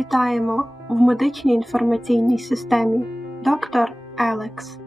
Вітаємо в медичній інформаційній системі Доктор Елекс.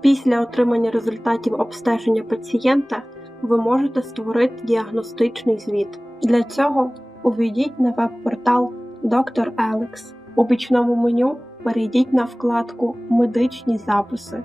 Після отримання результатів обстеження пацієнта ви можете створити діагностичний звіт. Для цього увійдіть на веб-портал Доктор Елекс. У бічному меню перейдіть на вкладку Медичні записи.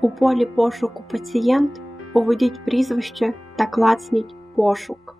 У полі пошуку пацієнт уведіть прізвище та клацніть Пошук.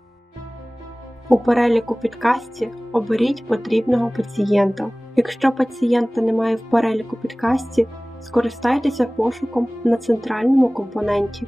У переліку підкасті оберіть потрібного пацієнта. Якщо пацієнта немає в переліку підкасті, скористайтеся пошуком на центральному компоненті.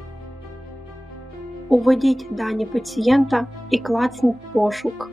Уведіть дані пацієнта і клацніть Пошук.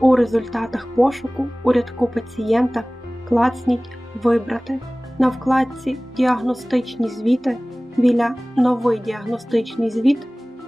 У результатах пошуку у рядку пацієнта клацніть Вибрати. На вкладці Діагностичні звіти біля Новий діагностичний звіт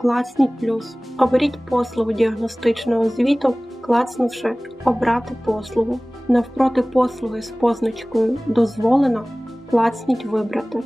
клацніть плюс. Оберіть послугу діагностичного звіту, клацнувши Обрати послугу. Навпроти послуги з позначкою Дозволено клацніть Вибрати.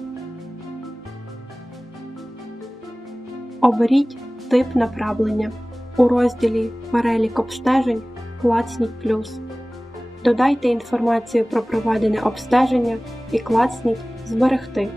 Оберіть тип направлення. У розділі Перелік обстежень клацніть плюс. Додайте інформацію про проведене обстеження і клацніть Зберегти.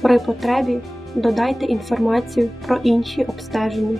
При потребі додайте інформацію про інші обстеження.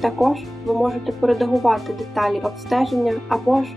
Також ви можете поредагувати деталі обстеження або ж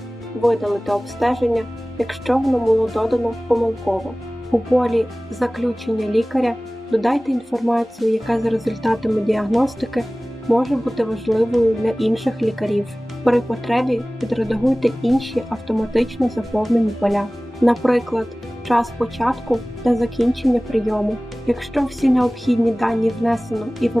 видалити обстеження, якщо воно було додано помилково. У полі Заключення лікаря додайте інформацію, яка за результатами діагностики може бути важливою для інших лікарів. При потребі підредагуйте інші автоматично заповнені поля, наприклад, час початку та закінчення прийому. Якщо всі необхідні дані внесено і ви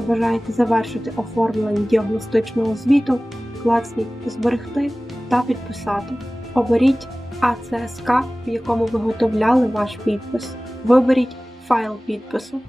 бажаєте завершити оформлення діагностичного звіту, клацніть Зберегти та підписати. Оберіть АЦСК, в якому виготовляли ваш підпис. Виберіть файл підпису.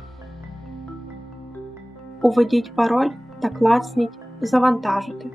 Уведіть пароль та клацніть Завантажити.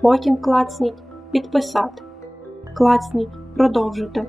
Потім клацніть Підписати. Клацніть Продовжити.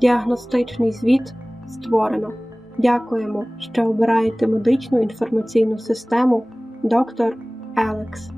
Діагностичний звіт створено. Дякуємо, що обираєте медичну інформаційну систему Доктор Елекс.